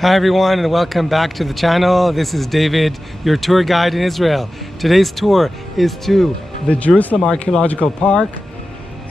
Hi everyone and welcome back to the channel. This is David, your tour guide in Israel. Today's tour is to the Jerusalem Archaeological Park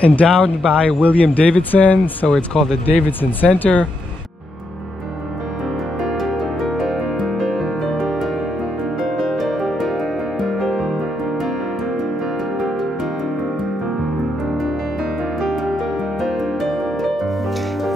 endowed by William Davidson, so it's called the Davidson Center.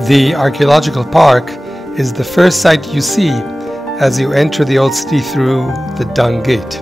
The archaeological park is the first sight you see as you enter the old city through the Dung Gate.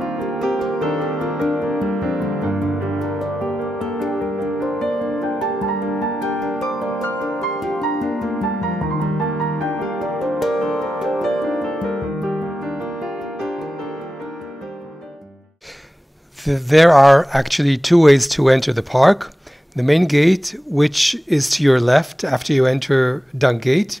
There are actually two ways to enter the park the main gate, which is to your left after you enter Dung Gate.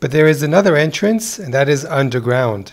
But there is another entrance, and that is underground.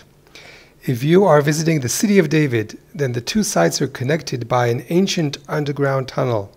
If you are visiting the city of David, then the two sites are connected by an ancient underground tunnel.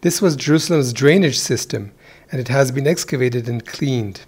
This was Jerusalem's drainage system, and it has been excavated and cleaned.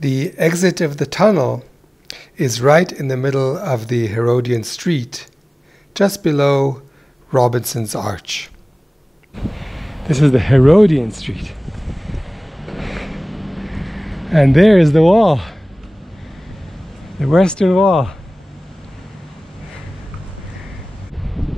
The exit of the tunnel is right in the middle of the Herodian street, just below Robinson's Arch. This is the Herodian Street. And there is the wall, the Western Wall.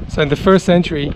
So in the first century,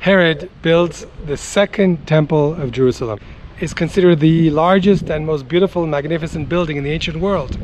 Herod builds the second temple of Jerusalem. It's considered the largest and most beautiful, magnificent building in the ancient world.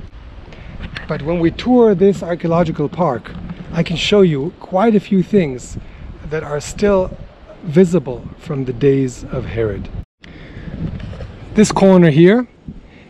But when we tour this archaeological park, I can show you quite a few things that are still visible from the days of Herod. This corner here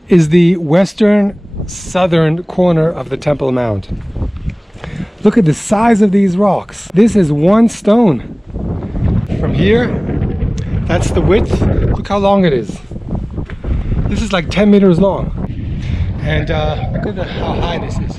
is the western southern corner of the Temple Mount. Look at the size of these rocks. This is one stone. From here, that's the width. Look how long it is. This is like 10 meters long. And uh, look at how high this is.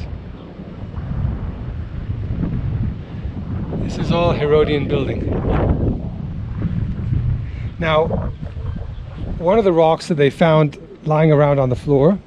This is all Herodian building. Now, one of the rocks that they found lying around on the floor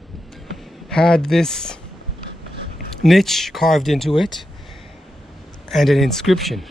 had this niche carved into it and an inscription.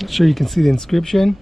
Not sure you can see the inscription.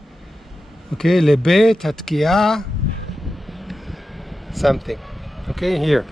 Okay, Lebe Tatkia something. Okay, here.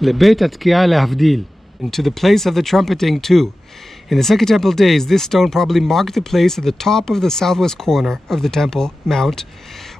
Lebe Tatkia Lehavdil. And to the place of the trumpeting too. In the Second Temple days, this stone probably marked the place at the top of the southwest corner of the Temple Mount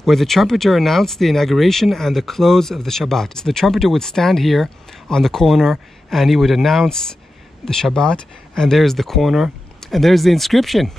where the trumpeter announced the inauguration and the close of the Shabbat. So the trumpeter would stand here on the corner and he would announce the Shabbat, and there's the corner, and there's the inscription.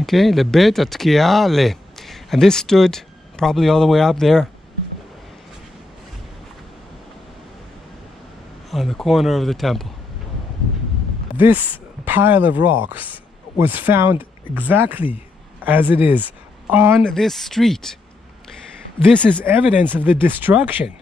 Okay, le bet atkia le. And this stood probably all the way up there on the corner of the temple. This pile of rocks was found exactly as it is on this street. This is evidence of the destruction,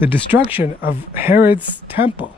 the destruction of Herod's temple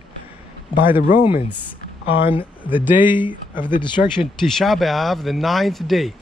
by the Romans on the day of the destruction, Tisha B'Av, the ninth day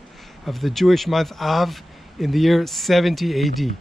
of the Jewish month Av in the year 70 AD.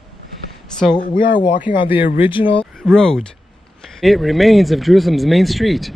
So we are walking on the original road. It remains of Jerusalem's main street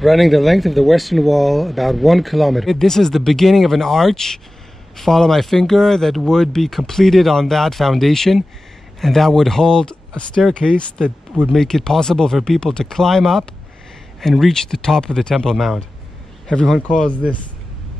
running the length of the western wall about one kilometer. This is the beginning of an arch, follow my finger, that would be completed on that foundation and that would hold a staircase that would make it possible for people to climb up and reach the top of the Temple Mount. Everyone calls this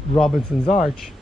Robinson's Arch,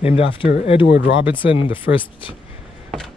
named after Edward Robinson, the first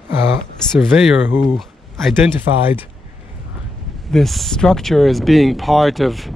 uh, surveyor who identified this structure as being part of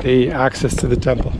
the access to the temple.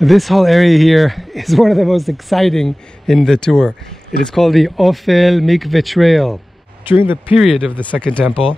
This whole area here is one of the most exciting in the tour. It is called the Ophel Mikveh Trail. During the period of the Second Temple,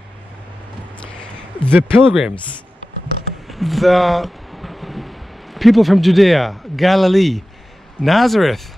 the pilgrims, the people from Judea, Galilee, Nazareth,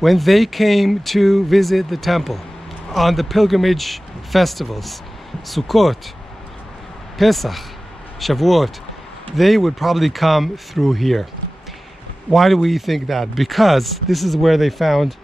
when they came to visit the temple on the pilgrimage festivals, Sukkot, Pesach, Shavuot, they would probably come through here. Why do we think that? Because this is where they found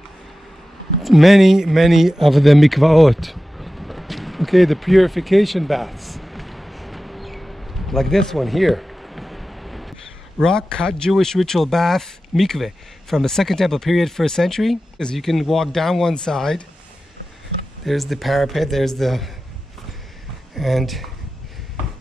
many, many of the mikvaot. Okay, the purification baths. Like this one here. Rock cut Jewish ritual bath mikveh from the Second Temple period, first century. As you can walk down one side. There's the parapet, there's the and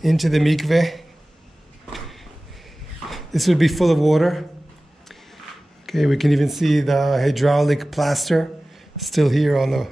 into the mikveh. This would be full of water. Okay, we can even see the hydraulic plaster still here on the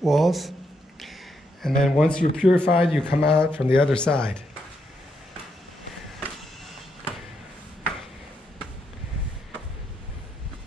walls. And then once you're purified, you come out from the other side.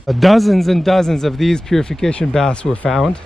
Uh, dozens and dozens of these purification baths were found.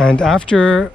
And after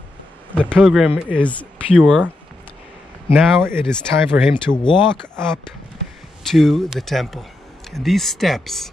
the pilgrim is pure, now it is time for him to walk up to the temple. And these steps,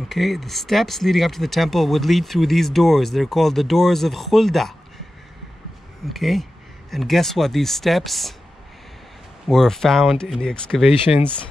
okay, the steps leading up to the temple would lead through these doors. They're called the doors of Hulda. Okay, and guess what? These steps were found in the excavations,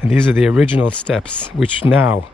and these are the original steps, which now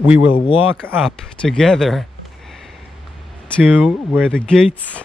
we will walk up together to where the gates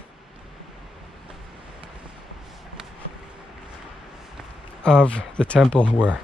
of the temple were.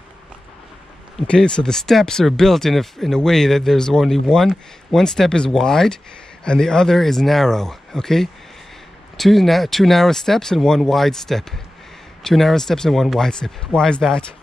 Okay, so the steps are built in a, in a way that there's only one, one step is wide and the other is narrow. Okay, two, na two narrow steps and one wide step. Two narrow steps and one wide step. Why is that?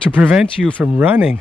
To prevent you from running.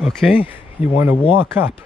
Okay, you want to walk up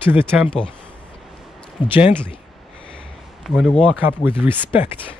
to the temple gently. You want to walk up with respect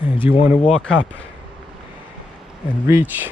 and you want to walk up and reach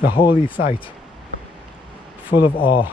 the holy site full of awe.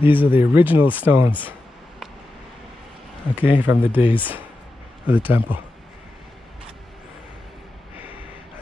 These are the original stones, okay, from the days of the temple.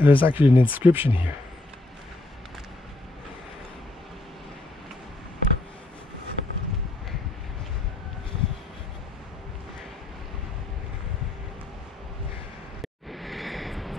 There's actually an inscription here.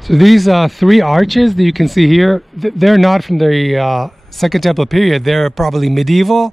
So these uh, three arches that you can see here, they're not from the uh, Second Temple period. They're probably medieval,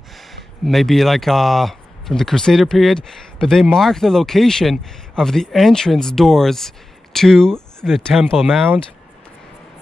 maybe like uh, from the Crusader period, but they mark the location of the entrance doors to the Temple Mount.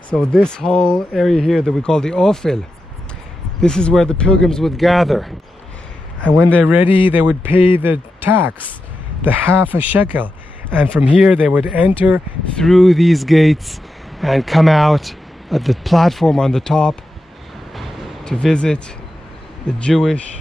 So this whole area here that we call the Ophel, this is where the pilgrims would gather. And when they're ready, they would pay the tax, the half a shekel and from here they would enter through these gates and come out at the platform on the top to visit the Jewish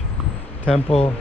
temple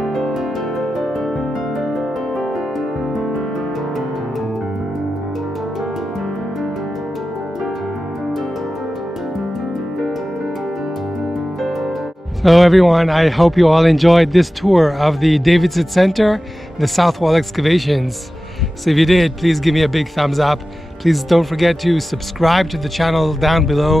Hello everyone, I hope you all enjoyed this tour of the Davidson Center, the South Wall excavations. So if you did, please give me a big thumbs up. Please don't forget to subscribe to the channel down below.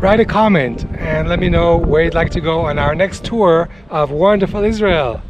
Write a comment and let me know where you'd like to go on our next tour of wonderful Israel.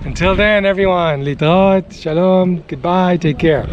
Until then everyone, litrot, shalom, goodbye, take care.